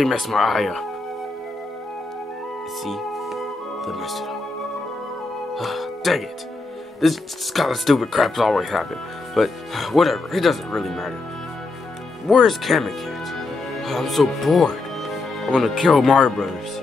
actually messed my eye up. See? They messed it up. Dang it. This, this kind of stupid crap's always happen. But whatever, it doesn't really matter. Where's Kamek at? I'm so bored. I want to kill Mario Brothers.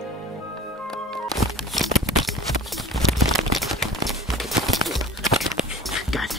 Guys,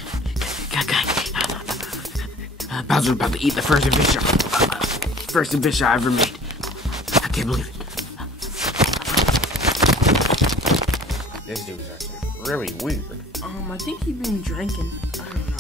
guys, guys. Uh, Bowser's about to eat the first. Uh, first adventure I ever made. I can't believe it. This dude's acting really weird. Um, I think he's been drinking. I don't know.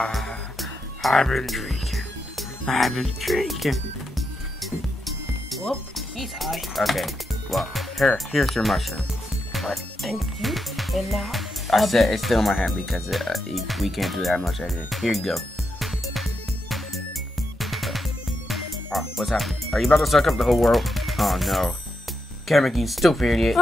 Uh, I've been drinking. I've been drinking. Well, he's high. Okay, well, here, here's your mushroom. But thank you. And now I I'll said it's still in my hand because it, uh, we can't do that much editing. Here you go. What's happening? Are you about to suck up the whole world? Oh no. Kamek, you stupid idiot.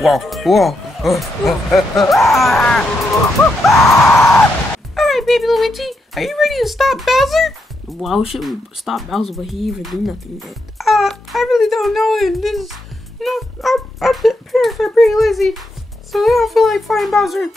Whoa, whoa. Alright, baby Luigi, are you ready to stop Bowser? Why should we stop Bowser, but he even do nothing yet? Uh, I really don't know, and this is, you know, our, our parents are pretty lazy, so they don't feel like fighting Bowser.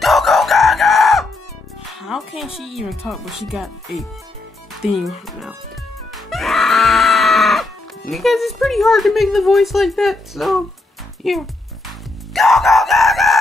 Go, go, go, go! How can she even talk, but she got a thing in her? Because it's pretty hard to make the voice like that, so, yeah. Go, go, go, go!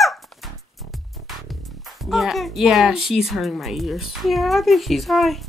Yeah, Okay. yeah, she's hurting my ears. Yeah, I think she's high.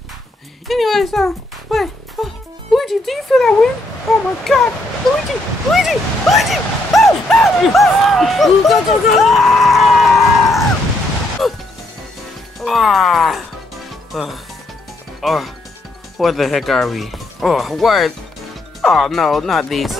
Anyways, uh, wait, uh, Luigi, do you feel that wind? Oh my god! Luigi! Luigi! Luigi! Oh, oh, oh, Go, go, go! Ah. Oh. oh. What the heck are we? Oh, what? Oh no, not these.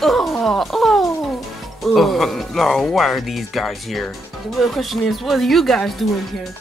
Oh, oh. Oh, no, why are these guys here? The real question is, what are you guys doing here?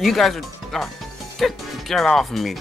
You guys are. ah, get, get off of me.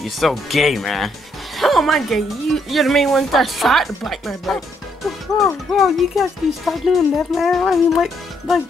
You're so gay, man. How am I gay? You, you're the main one that tried to bite my butt. oh, well, you guys can stop doing that, man. I mean, like, like.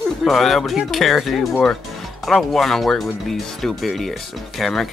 Oh, nobody cares anymore. I don't want to work with these stupid idiots, Kamek.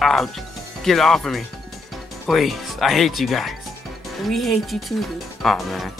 Ouch. Get off of me. Please. I hate you guys. We hate you too, dude. Oh, man.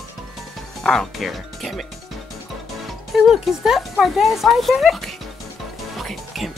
I don't care. Damn it. Hey, look, is that my dad's iPad? Okay. Okay, Kim.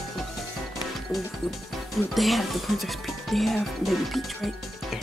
They have the Princess Peach. They have Baby Peach, right? Yeah.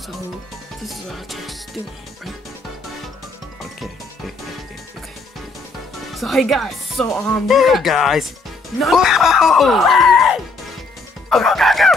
So, this is our chance to do, right? Okay. So, hey guys, so, um, Hey, got- guys. no, Oh, go, go, go!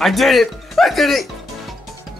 I did it! I did it!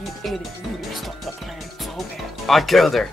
you idiot, you messed up the plan so bad. I killed her.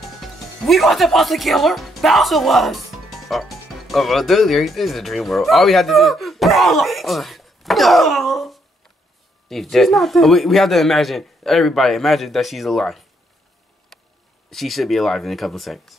We weren't supposed to kill her. Bowser was. Oh, oh well, dude, this is a dream world. All we have to do. Bro, Oh, no. She's dead. not dead. We, we have to imagine, everybody, imagine that she's alive. She should be alive in a couple seconds.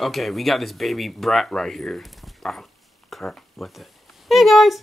Okay, we got this baby brat right here. Oh, crap. What the? Hey, guys.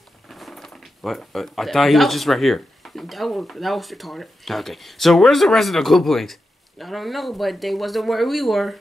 What? Uh, I thought he was just right here. That was that was retarded. Okay, so where's the rest of the Koopalings? I don't know, but they wasn't where we were.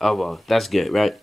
Oh, well, that's good, right?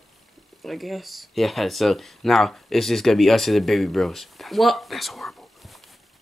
I guess. Yeah, so now it's just gonna be us and the baby bros. That's, Well, that's horrible.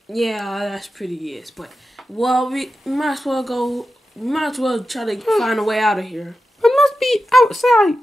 yeah, that's pretty yes, but well, we, we might as well go. We might as well try to find a way out of here. I must be outside.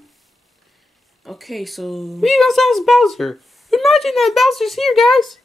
Okay, so We got outside Bowser. Imagine that Bowser's here, guys.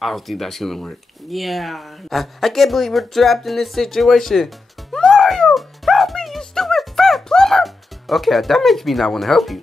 I don't think that's gonna work. yeah, I, I can't believe we're trapped in this situation. Mario, help me, you stupid fat plumber. Okay, that makes me not want to help you.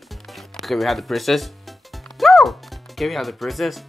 Can we have the princess? No, Can we have the princess?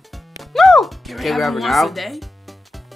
no. can we Can we have have her her once now? a day?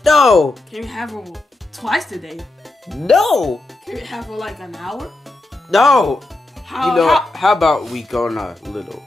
No! Can we have her twice a day? No! Can we have her like an hour? No! How? You know, how how about we go on a little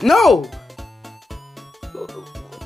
No!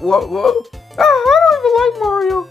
What? What? Ah, I don't even like Mario.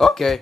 Okay.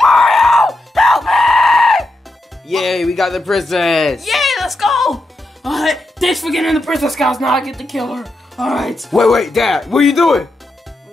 Mario! Help me! Yay, we got the princess! Yay, let's go. All right, thanks for getting the princess guys. Now I get to kill her. All right. Wait, wait, Dad, what are you doing?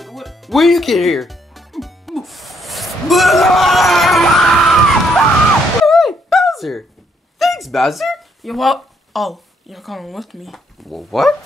What- When you get here? Bowser! Thanks, Bowser! You what? Oh, You're coming with me. What?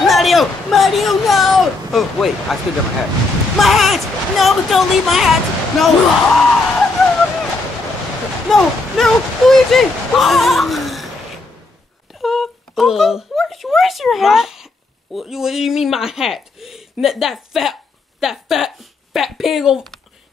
Mario! Mario, no! Oh, wait, I still got my hat. My hat! No, don't leave my hat! No! No, no, Luigi! Uh, Uh, where's, where's your hat? what, what do you mean my hat? That, that fat, that fat, fat pig over,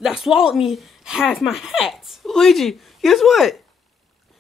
that swallowed me has my hat. Luigi, guess what?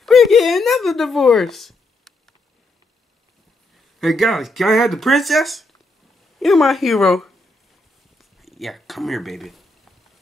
We're getting another divorce. Hey, guys, can I have the princess? You're my hero. Yeah, come here, baby.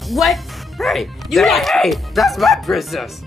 What? Hey, You that- like- hey, that's my princess.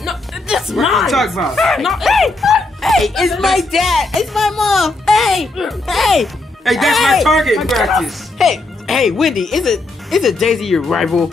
No, that's What are mine. you talking about? No, hey, Hey, it's my dad. It's my mom. Hey, hey, Hey, that's Hey! my target practice. hey, hey, Wendy. Is it is it Daisy your rival?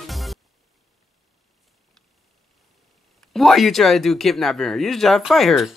What are you trying to do, kidnapping her? You just trying to fight her.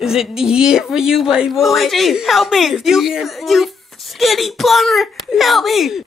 is it the end for you, my boy? Luigi, help me! It's You you skinny plumber, help me!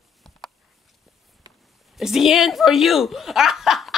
It's the end for you.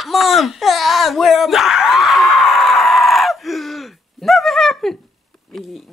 Mom, ah, where am I? Never happened.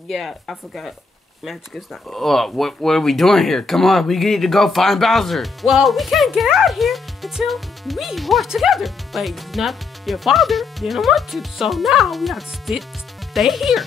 yeah, I forgot. Magic is not. Oh, what, what are we doing here? Come on, we need to go find Bowser. Well, we can't get out of here until we work together. But not your father didn't want to, so now we have to st- stay here.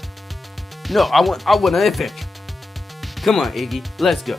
No, I want, I want an adventure. Come on, Iggy, let's go.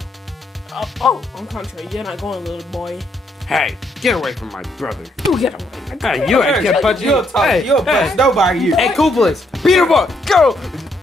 Oh, oh, on contrary, you're not going, little boy. Hey, get away from my brother. You get away. Hey, you ain't can't punch You'll you. talk. Hey, You'll hey, nobody. You. Hey, Koopas, Peter Boy, go!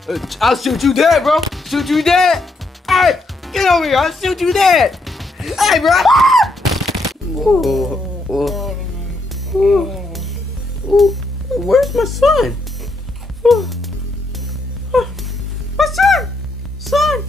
Uh, I'll shoot you dead, bro. Shoot you dead. Hey, get over here. I'll shoot you dead. Hey, bro. Oh, oh, oh, oh, where's my son? Oh, oh, my son, son,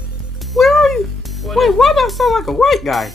where are you? What Wait, is- why do I sound like a white guy?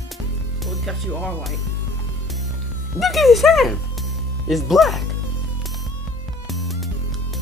Well, because you are white. Look at his hand. It's black.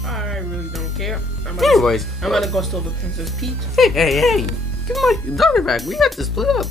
I really don't care. I'm gonna, I'm gonna go steal the Princess Peach. hey, hey, hey, give my daughter back. We have to split up.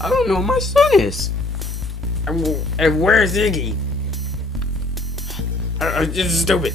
I don't know who my son is. And where's Iggy? Uh, uh, this is stupid.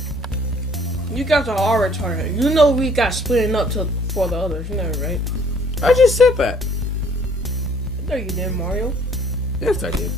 You guys are all retarded. You know we got splitting up to for the others. You know, right? I just said that. No, you didn't, Mario. Yes, I did.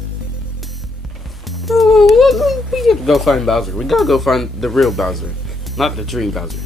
Oh, we have to go find Bowser. We gotta go find the real Bowser, not the dream Bowser.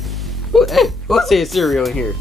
Who- Hey, what's his cereal in here?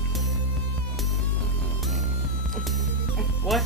What?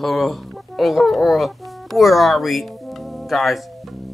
Oh, oh, oh, where are we, guys?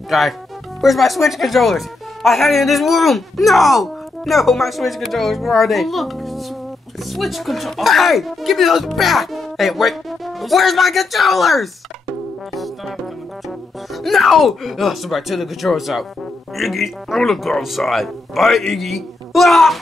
Guys, where's my Switch controllers? I had it in this room. No, no, my Switch controllers. Where are they? Oh, look, s- switch control. Oh, Hey, give me those back. Hey, wait, where's my controllers? stop. No! Oh, somebody turn the controls out. Iggy, I want to go outside. Bye, Iggy. Ah!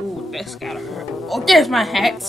Ooh, that's gotta hurt. Oh, there's my hat.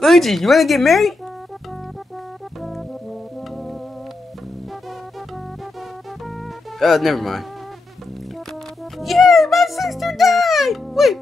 Luigi, you wanna get married? Uh, never mind. Yay, my sister died! Wait,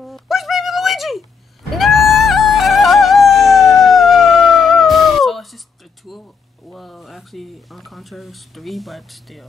actually, on contrary, it's three, but still.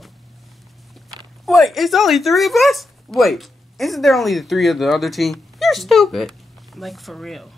Wait, it's only three of us? Wait, isn't there only the three of the other team? You're stupid. Like for real.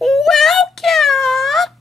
Welcome!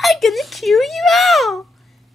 I'm gonna kill you all!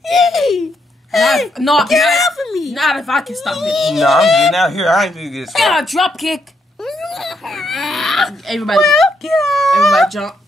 Yay! Not, if- no, get not, off of me! Not if I can stop it. No, I'm getting out here. I ain't gonna get Yeah, stuck. drop kick. Everybody, Welcome! everybody jump.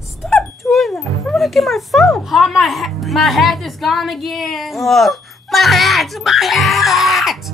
Stop doing that! I'm gonna get my phone! Oh, my hat, my hat is gone again. Oh, my hat! My hat!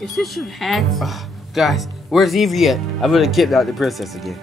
Is this your hat? Guys, where's Evie at? I'm gonna kidnap the princess again.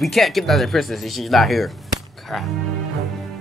We can't kidnap the princess if she's not here. Crap.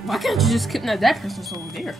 Why can't you just kidnap that princess over there?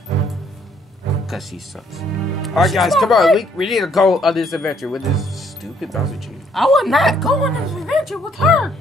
Because she sucks. Alright, guys, come on. We, we need to go on this adventure with this stupid Bowser Jr. I would not go on this adventure with her.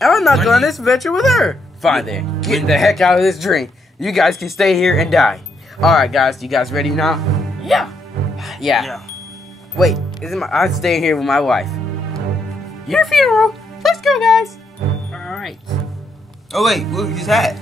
I'm not going on this adventure with her. Fine then. Get the heck out of this drink. You guys can stay here and die. Alright, guys. You guys ready now? Yeah. Yeah. Yeah. Wait, isn't my I'm staying here with my wife. Your funeral. Let's go, guys. All right. Oh wait, look at his hat.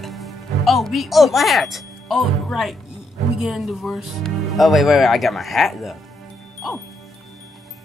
Oh, we. Oh, my hat. Oh, right. We getting divorced. Oh wait, wait, wait. I got my hat though. Oh.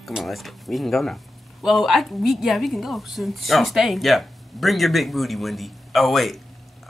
Come on, let's go. We can go now. Well, I we yeah we can go since she's Oh, staying. Yeah. Bring your big booty, Wendy. Oh wait.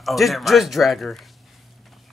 Oh, just, just drag her.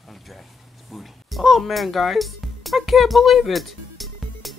I'm dragging his booty. Oh man, guys, I can't believe it.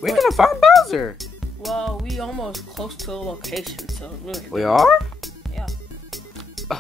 We're gonna find Bowser. Well, we almost close to the location, so really. We are? Yeah.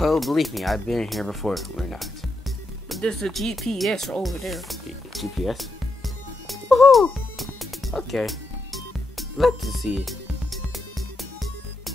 Oh, believe me, I've been here before. We're not. But there's a GPS over there. GPS. Woohoo! Okay. Let's see.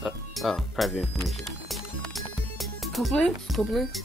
Uh, oh, private information. Couple links, couple links.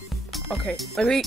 Okay, let me.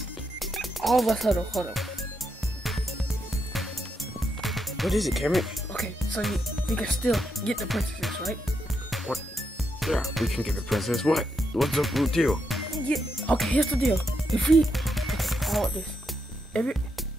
All of a sudden, hold huddle. What is it, Cameron? Okay, so you, we can still get the princesses, right? What? Yeah, we can get the princess. What? What's up with you? Yeah. Okay, here's the deal. If we, how about this? Every,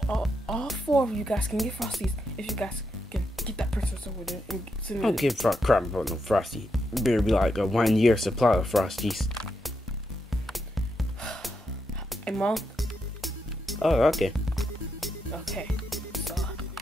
all, all four of you guys can get frosties. If you guys can get that princess over there and send I don't give a crap about no frosty. It better be like a one year supply of frosties. A month. Oh, okay. Okay. So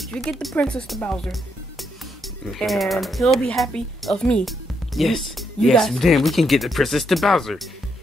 you get the princess to Bowser, mm-hmm. and he'll be happy of me. Yes, you yes, guys- then we can get the princess to Bowser.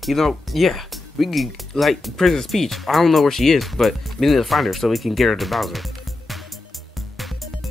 You know, yeah, we can like Princess Peach. I don't know where she is, but we need to find her so we can get her to Bowser.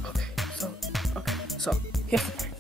Okay. So okay. So here's the plan.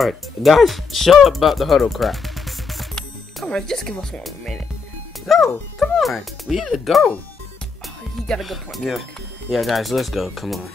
All right, guys, shut up about the huddle crap. Come on, just give us one minute. No, come on, we need to go. Oh, he got a good point. Yeah, yeah, guys, let's go. Come on.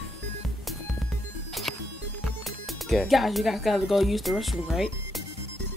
Okay. Guys, you guys gotta go use the restroom, right?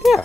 Yeah.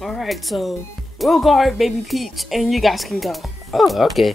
All right. So we'll guard Baby Peach, and you guys can go. Oh, okay.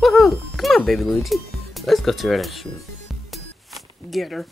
Woohoo! Come on, baby Luigi. Let's go to her restroom. Get her.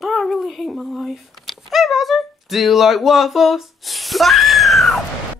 oh, I really hate my life. Hey, Bowser. Do you like waffles? Ah!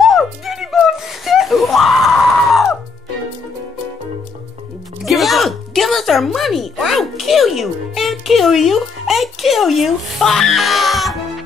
oh, Diddy Give us, give us our money, or I'll kill you and kill you and kill you. Ah!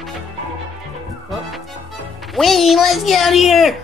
Wait, let's get out of here.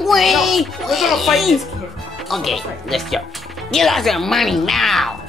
Wait, We're gonna fight this kid. Okay, let's go. Give us our money now.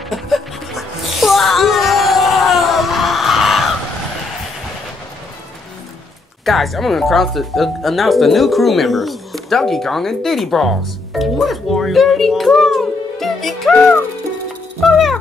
Guys, I'm gonna announce the, uh, announce the new crew members: Donkey Kong and Diddy Balls. Where's Wario? Diddy Kong, Diddy Kong.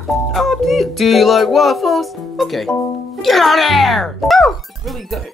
Oh. Do you, do you like waffles? Okay. Get out of there! No, It's really good.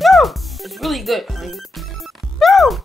no, It's really good, honey. no,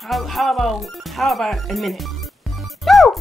How, how about how about a minute? no.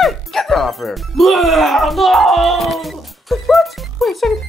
Hey, get that off her. no! What? Wait a second.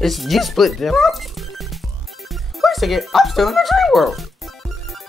It's you split them. Wait a second. I'm still in the dream world.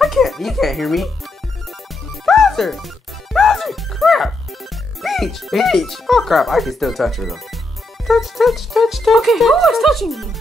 I can't. You can't hear me. Bowser. Crap. Peach. Peach. Oh crap. I can still touch her though. Touch, touch, touch, touch. Okay, who touch, is touching me?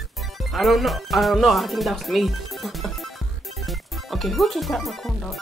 I don't know. I don't know. I think that's me. okay, who just grabbed my corn dog?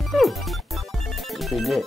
Hmm. You pretty good.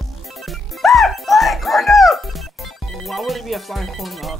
Ah! Flying corn dog! Why would it be a flying corn dog?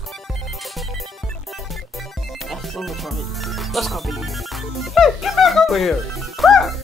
That's so retarded. Let's go, baby. Hey, get back over here. Crap.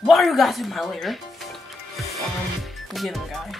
Why are you guys in my lair? Get them, guys.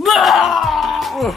oh,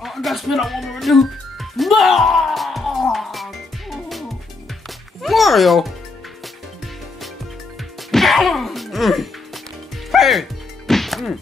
I gotta spit out one more dude. Mario. Hey.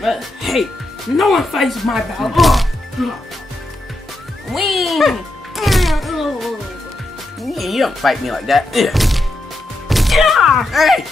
But hey, no one fights my battle. Ah! Wing! You don't fight me like that. Yeah. Hey.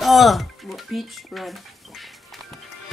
Uh, Peach, red.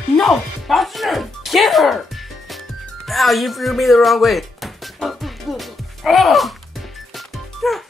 No, that's her. Get her. Ow, you threw me the wrong way. Uh, uh, uh,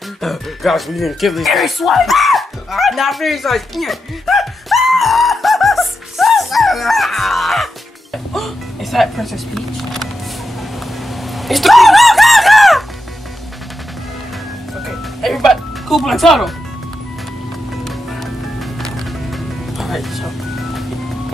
Oh, Gosh, we didn't kill these guys. swipe. Ah, not very size. Is that Princess Peach? It's the Okay, everybody, cool Plantado. Alright, so.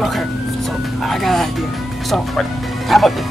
Okay, so I got an idea. So, how about this?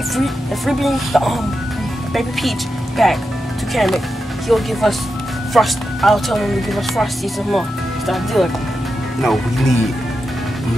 If we, if we bring the, um, Baby Peach back to Kamek, he'll give us Frost. I'll tell him to give us Frosties and more. Is that a deal? No, we need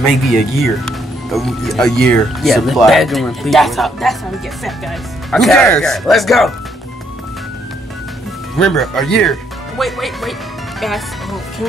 maybe a year. A, a year Yeah, supply. beg them That's how, that's how we get fat, guys. them. Who cares? okay, let's go. Remember, a year. Wait, wait, wait, guys. um, Can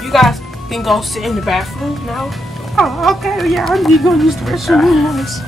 we, you guys can go sit in the bathroom now? Oh, okay, yeah, I'm gonna use the restroom once.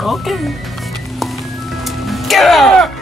Okay. Get out!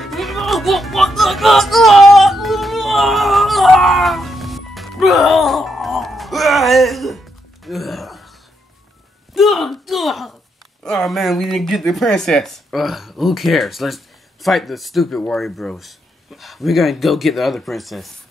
Oh man, we didn't get the princess. Ugh, who cares? Let's fight the stupid warrior bros. We're gonna go get the other princess.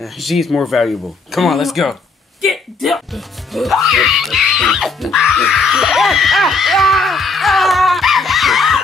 Uh, she's more valuable. Come on, let's go. Get down! Get it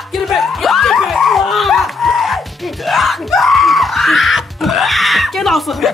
back! Get it back! Get off of her!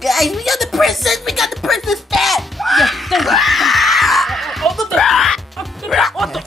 Guys, we got the princess! We got the princess back! Oh, what the? What the? What the?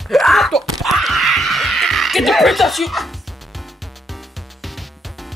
Get the princess, you!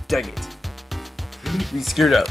Dang it. We screwed up.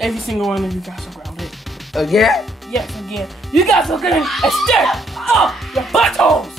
Every single one of you guys are grounded. Again? Yes, again. You guys are getting a stick up your buttholes!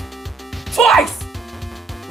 Twice!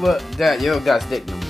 Look, Dad, you don't got stick no more.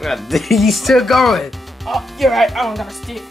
God, you still going? Oh, you're right. I don't got a stick.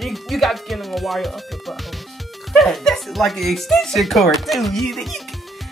You, you guys getting a wire up your buttholes. That, that's like an extension cord, too. You, you,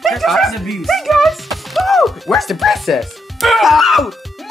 that's child abuse. Hey guys! Oh, where's the princess? Oh! No!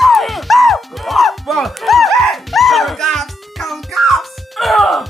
Oh! Whoa! Come, cops! Come, cops! Ugh.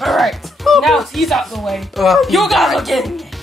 All right. Now he's out the way. Uh, You guys are getting it.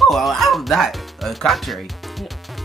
Oh, well, I don't die. Uh, contrary.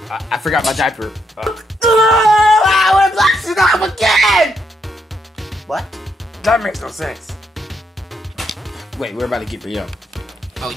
I, I forgot my diaper. Uh, Oh, we're blasting off again! What? that makes no sense. Wait, we're about to get Rio.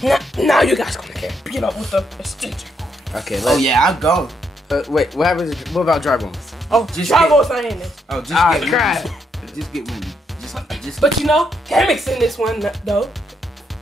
Now, now you guys gonna get beat up with the extension. Okay, let's. Oh, yeah, I'll go. Uh, wait, what happens? What about dry bones? Oh, Just Bravo's not in this. Oh, just Ah, get crap. windy. Just get windy. Just, just But you know, Kamek's in this one though.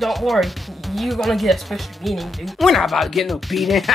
Don't worry, you're gonna get a special meaning, dude. We're not about to get no beating.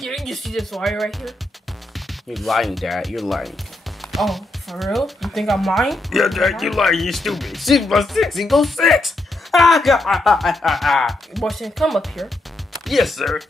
You, you see this wire right here? You're lying, Dad. You're lying. Oh, for real? You think I'm lying? Yeah, Dad, you're lying. You stupid. Six plus six equals six. Ah, ah, ah, ah, ah, ah. Boyson, come up here. yes, sir.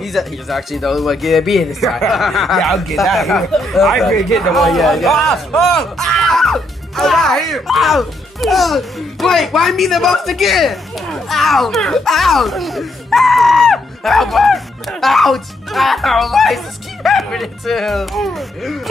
He's, a, he's actually the only one getting beat this time. yeah, I'll get out of here. I ain't get the one yet. Ah, oh, ah, I'm out here. Ow. Oh, wait, why me the most again? Ow! Ow! Ah! Ow! Ouch! Ow! Why does this keep happening to him?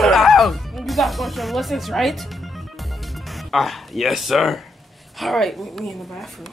Ow! You guys want your lessons, right? Ah, yes, sir. Alright, meet me in the bathroom.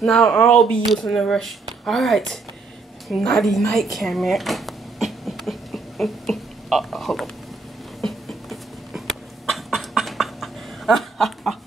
Now I'll be using the rush. Alright. Nighty night, Kamek. uh, hold on.